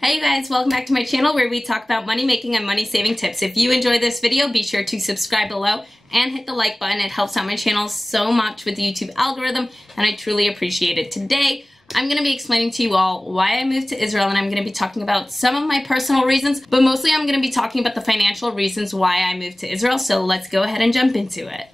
Hey you guys, welcome back to my channel where we talk about money making and money saving tips. If you enjoy this video, be sure to subscribe below and hit the like button. It helps out my channel so much with the YouTube algorithm and I truly appreciate it. Today, I'm going to be explaining to you all why I moved to Israel and I'm going to be talking about some of my personal reasons, but mostly I'm going to be talking about the financial reasons why I moved to Israel. So let's go ahead and jump into it.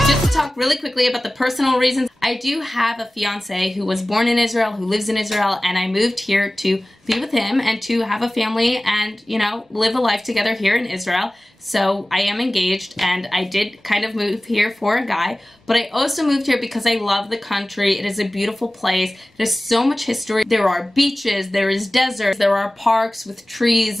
Just to talk really quickly about the personal reasons, I do have a fiance who was born in Israel, who lives in Israel, and I moved here to be with him and to have a family and, you know, live a life together here in Israel. So I am engaged and I did kind of move here for a guy, but I also moved here because I love the country. It is a beautiful place. There's so much history. There are beaches, there is desert, there are parks with trees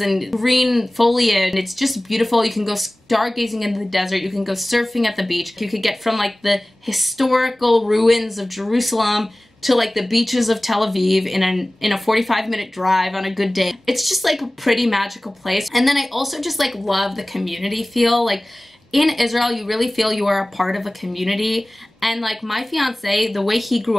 and green foliage. It's just beautiful. You can go stargazing into the desert. You can go surfing at the beach. You could get from like the historical ruins of Jerusalem to like the beaches of Tel Aviv in an in a 45 minute drive on a good day. It's just like a pretty magical place. And then I also just like love the community feel. Like in Israel, you really feel you are a part of a community. And like my fiance, the way he grew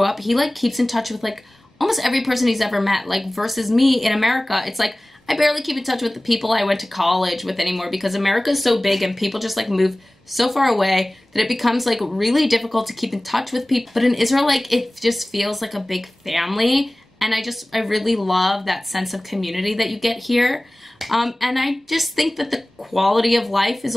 up, he like keeps in touch with like almost every person he's ever met. Like versus me in America, it's like I barely keep in touch with the people I went to college with anymore because America is so big and people just like move so far away that it becomes like really difficult to keep in touch with people. But in Israel, like it just feels like a big family. And I just, I really love that sense of community that you get here. Um, and I just think that the quality of life is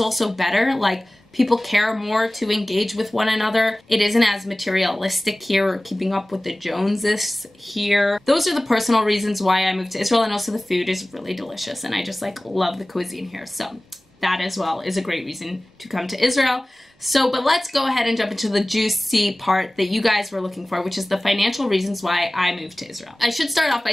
also better. Like, People care more to engage with one another. It isn't as materialistic here or keeping up with the Joneses here. Those are the personal reasons why I moved to Israel and also the food is really delicious and I just like love the cuisine here. So that as well is a great reason to come to Israel. So, but let's go ahead and jump into the juicy part that you guys were looking for, which is the financial reasons why I moved to Israel. I should start off by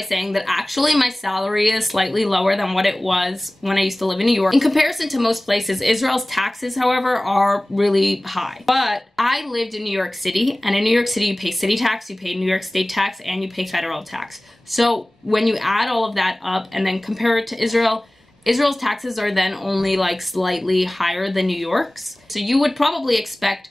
saying that actually my salary is slightly lower than what it was when I used to live in New York. In comparison to most places, Israel's taxes, however, are really high. But I lived in New York City, and in New York City, you pay city tax, you pay New York state tax, and you pay federal tax. So when you add all of that up and then compare it to Israel, Israel's taxes are then only like slightly higher than New York's. So you would probably expect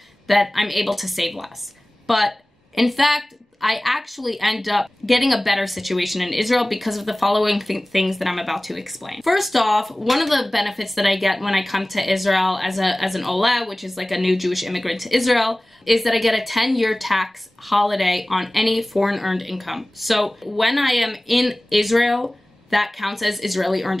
that I'm able to save less. But in fact, I actually end up getting a better situation in Israel because of the following th things that I'm about to explain. First off, one of the benefits that I get when I come to Israel as, a, as an Olah, which is like a new Jewish immigrant to Israel, is that I get a 10-year tax holiday on any foreign earned income. So when I am in Israel, that counts as Israeli earned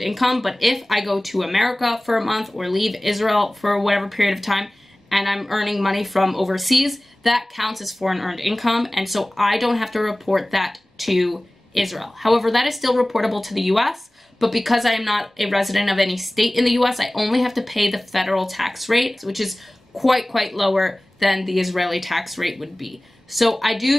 income. But if I go to America for a month or leave Israel for whatever period of time and I'm earning money from overseas, that counts as foreign earned income. And so I don't have to report that to Israel. However, that is still reportable to the US. But because I am not a resident of any state in the US, I only have to pay the federal tax rate, which is quite, quite lower than the Israeli tax rate would be. So I do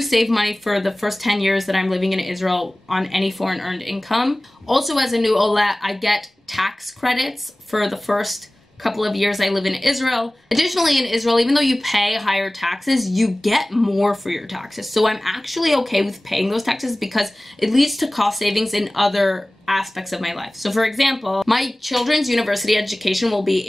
save money for the first 10 years that I'm living in Israel on any foreign earned income. Also as a new Olah, I get tax credits for the first couple of years I live in Israel. Additionally, in Israel, even though you pay higher taxes, you get more for your taxes. So I'm actually okay with paying those taxes because it leads to cost savings in other aspects of my life. So for example, my children's university education will be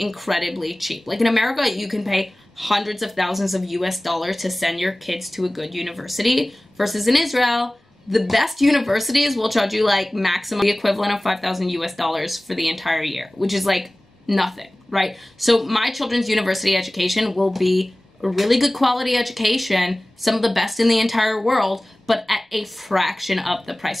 incredibly cheap. Like in America, you can pay hundreds of thousands of US dollars to send your kids to a good university versus in Israel the best universities will charge you like maximum equivalent of 5000 US dollars for the entire year which is like nothing right? So my children's university education will be really good quality education some of the best in the entire world but at a fraction of the price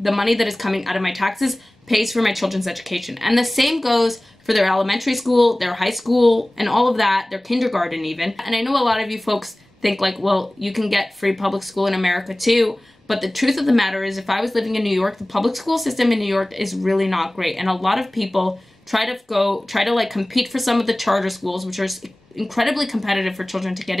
the money that is coming out of my taxes pays for my children's education and the same goes for their elementary school, their high school, and all of that, their kindergarten even. And I know a lot of you folks think like, well, you can get free public school in America too. But the truth of the matter is if I was living in New York, the public school system in New York is really not great. And a lot of people try to go, try to like compete for some of the charter schools, which are incredibly competitive for children to get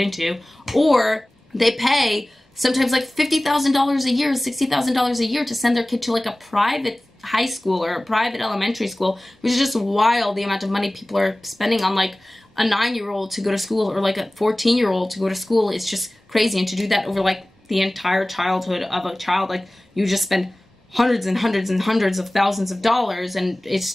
into, or they pay sometimes like $50,000 a year, $60,000 a year to send their kid to like a private high school or a private elementary school, which is just wild the amount of money people are spending on like a nine year old to go to school or like a 14 year old to go to school. It's just crazy. And to do that over like the entire childhood of a child, like you just spend hundreds and hundreds and hundreds of thousands of dollars and it's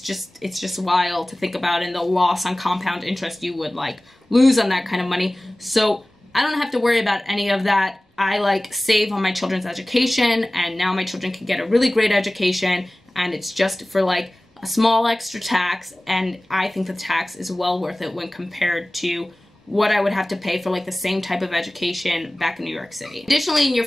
just it's just wild to think about and the loss on compound interest you would like lose on that kind of money. So i don't have to worry about any of that. I like save on my children's education and now my children can get a really great education and it's just for like a small extra tax and I think the tax is well worth it when compared to what I would have to pay for like the same type of education back in New York City. Additionally, in your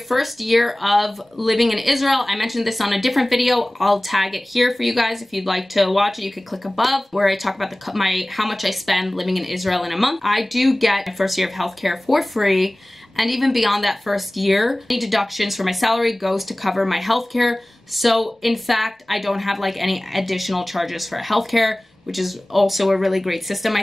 first year of living in Israel, I mentioned this on a different video. I'll tag it here for you guys. If you'd like to watch it, you could click above where I talk about the my how much I spend living in Israel in a month. I do get my first year of healthcare for free. And even beyond that first year, any deductions for my salary goes to cover my healthcare. So in fact, I don't have like any additional charges for healthcare, which is also a really great system, I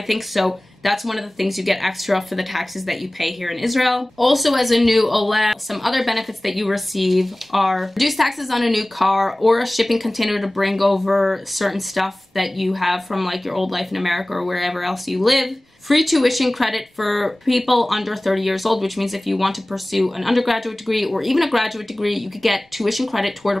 think. So that's one of the things you get extra for the taxes that you pay here in Israel. Also, as a new OLE, some other benefits that you receive are reduced taxes on a new car or a shipping container to bring over certain stuff that you have from like your old life in America or wherever else you live free tuition credit for people under 30 years old, which means if you want to pursue an undergraduate degree or even a graduate degree, you could get tuition credit toward a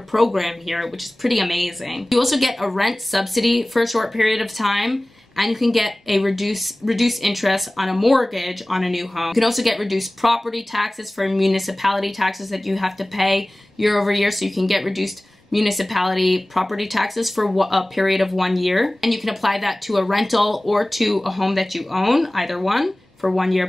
program here, which is pretty amazing. You also get a rent subsidy for a short period of time and you can get a reduced reduced interest on a mortgage on a new home. You can also get reduced property taxes for municipality taxes that you have to pay year over year, so you can get reduced municipality property taxes for a period of one year. And you can apply that to a rental or to a home that you own, either one, for one year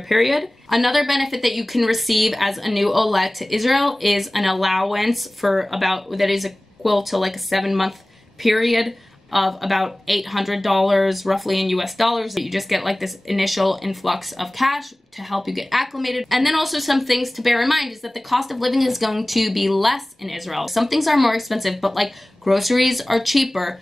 period. Another benefit that you can receive as a new OLET to Israel is an allowance for about, that is equal to like a seven month period of about $800 roughly in US dollars that you just get like this initial influx of cash to help you get acclimated. And then also some things to bear in mind is that the cost of living is going to be less in Israel. Some things are more expensive, but like groceries are cheaper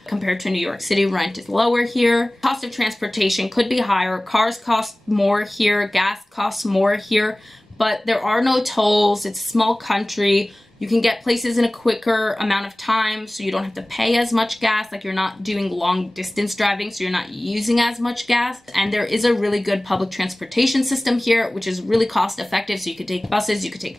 compared to New York City. Rent is lower here. Cost of transportation could be higher. Cars cost more here. Gas costs more here. But there are no tolls. It's a small country you can get places in a quicker amount of time so you don't have to pay as much gas, like you're not doing long distance driving, so you're not using as much gas. And there is a really good public transportation system here, which is really cost effective. So you could take buses, you could take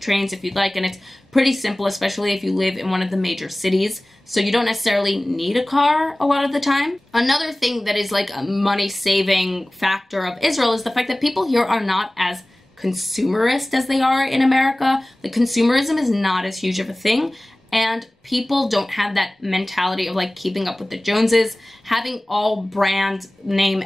trains if you'd like, and it's pretty simple, especially if you live in one of the major cities. So you don't necessarily need a car a lot of the time. Another thing that is like a money saving factor of Israel is the fact that people here are not as consumerist as they are in America. The consumerism is not as huge of a thing and people don't have that mentality of like keeping up with the Joneses. Having all brand name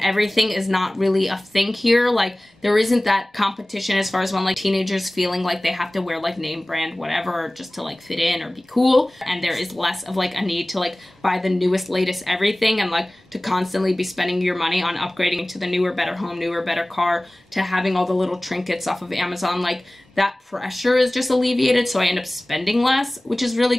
everything is not really a thing here. Like there isn't that competition as far as when like teenagers feeling like they have to wear like name brand whatever just to like fit in or be cool. And there is less of like a need to like buy the newest latest everything and like to constantly be spending your money on upgrading to the newer better home, newer better car, to having all the little trinkets off of Amazon. Like that pressure is just alleviated so I end up spending less, which is really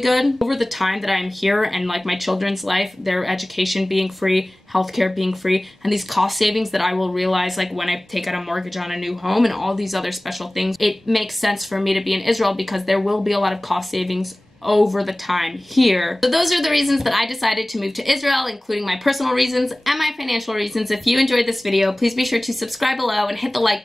good. Over the time that I'm here and like my children's life, their education being free, healthcare being free, and these cost savings that I will realize like when I take out a mortgage on a new home and all these other special things, it makes sense for me to be in Israel because there will be a lot of cost savings over the time here. So those are the reasons that I decided to move to Israel, including my personal reasons and my financial reasons. If you enjoyed this video, please be sure to subscribe below and hit the like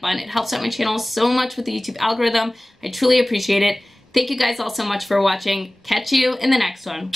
button. It helps out my channel so much with the YouTube algorithm. I truly appreciate it. Thank you guys all so much for watching. Catch you in the next one.